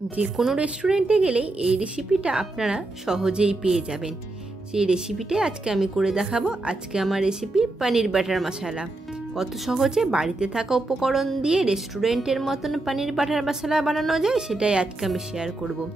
যে কোনো রেস্টুরেন্টে গেলে এই রেসিপিটা আপনারা সহজেই পেয়ে যাবেন। সেই রেসিপিটাই আজকে আমি করে দেখাবো। আজকে আমার রেসিপি পনির বাটার মশালা। কত সহজে বাড়িতে থাকা উপকরণ দিয়ে রেস্টুরেন্টের মতন পনির বাটার মশলা বানানো যায়, সেটাই আজকে আমি শেয়ার করব।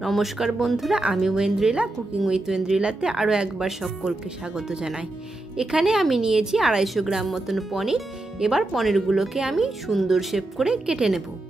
নমস্কার বন্ধুরা, আমি ওয়েন্দ্রিলা কুকিং উইথ ওয়েন্দ্রিলাতে আরও একবার সকলকে স্বাগত জানাই। এখানে আমি নিয়েছি আড়াইশো গ্রাম মতন পনির। এবার পনিরগুলোকে আমি সুন্দর শেপ করে কেটে নেব।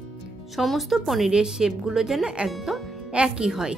সমস্ত পনিরের শেপগুলো যেন একদম একই হয়।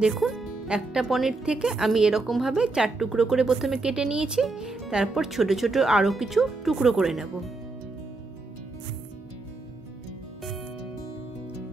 দেখুন, একটা পনির থেকে আমি এরকমভাবে চার টুকরো করে প্রথমে কেটে নিয়েছি, তারপর ছোট ছোট আরও কিছু টুকরো করে নেব।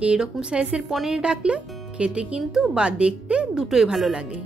এইরকম সাইজের পনির রাখলে খেতে কিন্তু বা দেখতে দুটোই ভালো লাগে।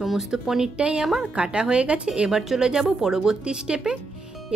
সমস্ত পনিরটাই আমার কাটা হয়ে গেছে, এবার চলে যাব পরবর্তী স্টেপে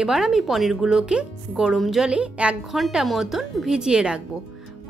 এবার আমি পনিরগুলোকে গরম জলে এক ঘণ্টা মতন ভিজিয়ে রাখব।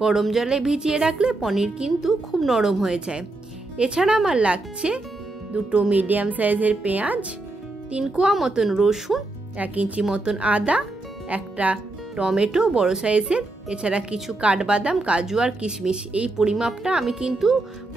গরম জলে ভিজিয়ে রাখলে পনির কিন্তু খুব নরম হয়ে যায়। এছাড়া আমার লাগছে দুটো মিডিয়াম সাইজের পেঁয়াজ, তিন কোয়া মতন রসুন, এক ইঞ্চি মতন আদা, একটা টমেটো, বড় সাইজের, এছাড়া কিছু কাঠবাদাম, কাজু আর কিশমিশ। এই পরিমাপটা আমি কিন্তু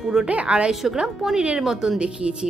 পুরোটাই আড়াইশো গ্রাম পনিরের মতন দেখিয়েছি।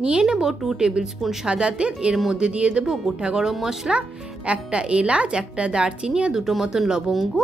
নিয়ে নেব টু টেবিল স্পুন সাদা তেল, এর মধ্যে দিয়ে দেবো গোটা গরম মশলা, একটা এলাচ, একটা দারচিনি আর দুটো মতন লবঙ্গ,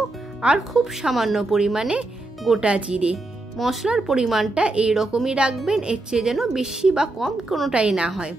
আর খুব সামান্য পরিমাণে গোটা জিরে। মশলার পরিমাণটা এই রকমই রাখবেন, এর চেয়ে যেন বেশি বা কম কোনোটাই না হয়।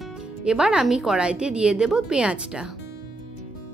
এবার আমি কড়াইতে দিয়ে দেব পেঁয়াজটা।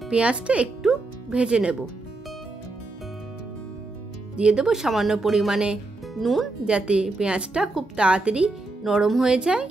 পেঁয়াজটা একটু ভেজে নেব। দিয়ে দেবো সামান্য পরিমাণে নুন যাতে পেঁয়াজটা খুব তাড়াতাড়ি নরম হয়ে যায়।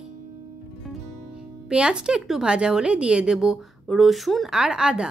পেঁয়াজটা একটু ভাজা হলে দিয়ে দেব রসুন আর আদা।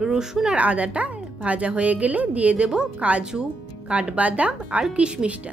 রসুন আর আদাটা ভাজা হয়ে গেলে দিয়ে দেব কাজু, কাঠবাদাম আর কিশমিশটা।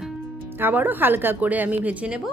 আবারও হালকা করে আমি ভেজে নেব।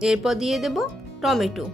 এরপর দিয়ে দেব টমেটো।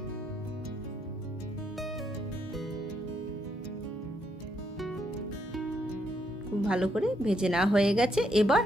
ভালো করে ভেজে না হয়ে গেছে। এবার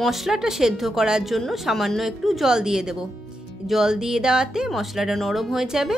মশলাটা সেদ্ধ করার জন্য সামান্য একটু জল দিয়ে দেব। জল দিয়ে দেওয়াতে মশলাটা নরম হয়ে যাবে।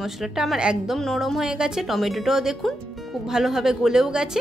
মশলাটা আমার একদম নরম হয়ে গেছে। টমেটোটাও দেখুন খুব ভালোভাবে গলেও গেছে।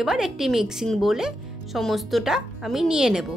এবার একটি মিক্সিং বলে সমস্তটা আমি নিয়ে নেব।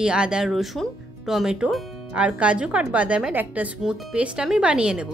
এই আদা, রসুন, টমেটো আর কাজু কাঠ বাদামের একটা স্মুথ পেস্ট আমি বানিয়ে নেব।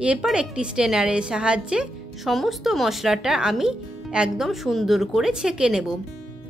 এরপর একটি স্টেনারের সাহায্যে সমস্ত মশলাটা আমি একদম সুন্দর করে ছেঁকে নেব।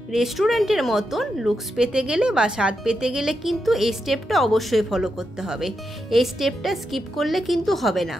রেস্টুরেন্টের মতন লুকস পেতে গেলে বা স্বাদ পেতে গেলে কিন্তু এই স্টেপটা অবশ্যই ফলো করতে হবে। এই স্টেপটা স্কিপ করলে কিন্তু হবে না।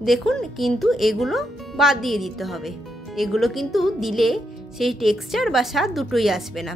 দেখুন, কিন্তু এগুলো বাদ দিয়ে দিতে হবে। এগুলো কিন্তু দিলে সেই টেক্সচার বা স্বাদ দুটোই আসবে না।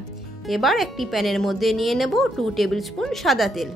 এবার একটি প্যানের মধ্যে নিয়ে নেব টু টেবিল স্পুন সাদা তেল।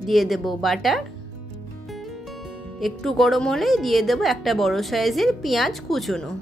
দিয়ে দেব বাটার। একটু গরম হলেই দিয়ে দেব একটা বড় সাইজের পেঁয়াজ কুচোনো।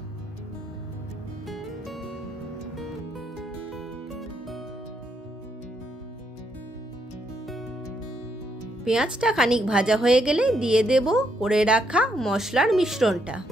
পেঁয়াজটা খানিক ভাজা হয়ে গেলে দিয়ে দেব করে রাখা মশলার মিশ্রণটা।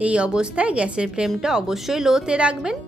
এই অবস্থায় গ্যাসের ফ্লেমটা অবশ্যই লোতে রাখবেন।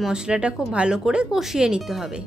মশলাটা খুব ভালো করে কষিয়ে নিতে হবে।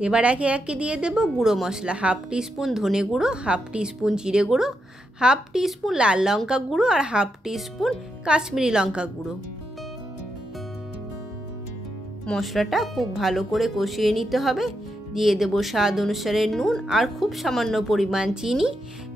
এবার একে একে দিয়ে দেব গুঁড়ো মশলা, হাফ টিস্পুন ধনে গুঁড়ো, হাফ টিস্পুন জিরে গুঁড়ো, হাফ টিস্পুন লাল লঙ্কা গুঁড়ো আর হাফ টিস্পুন কাশ্মীরি লঙ্কা গুঁড়ো। মশলাটা খুব ভালো করে কষিয়ে নিতে হবে। দিয়ে দেব স্বাদ অনুসারে নুন আর খুব সামান্য পরিমাণ চিনি।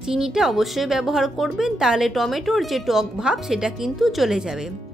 চিনিটা অবশ্যই ব্যবহার করবেন, তাহলে টমেটোর যে টক ভাব সেটা কিন্তু চলে যাবে।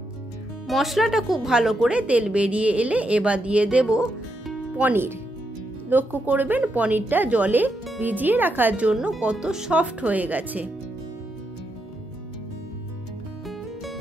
মশলাটা খুব ভালো করে তেল বেরিয়ে এলে এবার দিয়ে দেব পনির। লক্ষ্য করবেন পনিরটা জলে ভিজিয়ে রাখার জন্য কত সফট হয়ে গেছে।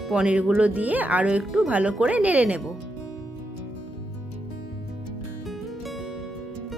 পনিরগুলো দিয়ে আরও একটু ভালো করে নেড়ে নেব।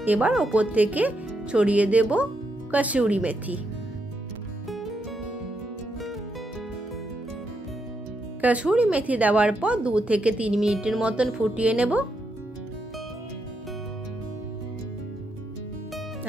এবার ওপর থেকে ছড়িয়ে দেব কসুরি মেথি। কসুরি মেথি দেওয়ার পর দু থেকে তিন মিনিটের মতন ফুটিয়ে নেব।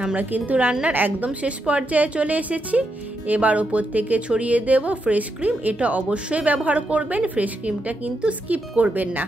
আমরা কিন্তু রান্নার একদম শেষ পর্যায়ে চলে এসেছি। এবার ওপর থেকে ছড়িয়ে দেব ফ্রেশ ক্রিম। এটা অবশ্যই ব্যবহার করবেন। ফ্রেশ ক্রিমটা কিন্তু স্কিপ করবেন না।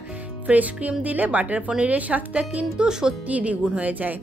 ফ্রেশ ক্রিম দিলে বাটার পনিরের স্বাদটা কিন্তু সত্যিই দ্বিগুণ হয়ে যায়।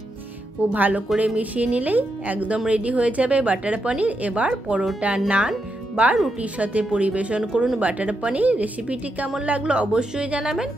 ও ভালো করে মিশিয়ে নিলেই একদম রেডি হয়ে যাবে বাটার পনির। এবার পরোটা, নান বা রুটির সাথে পরিবেশন করুন বাটার পনির। রেসিপিটি কেমন লাগল অবশ্যই জানাবেন।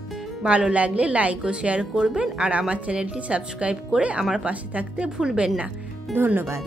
ভালো লাগলে লাইক ও শেয়ার করবেন আর আমার চ্যানেলটি সাবস্ক্রাইব করে আমার পাশে থাকতে ভুলবেন না। ধন্যবাদ।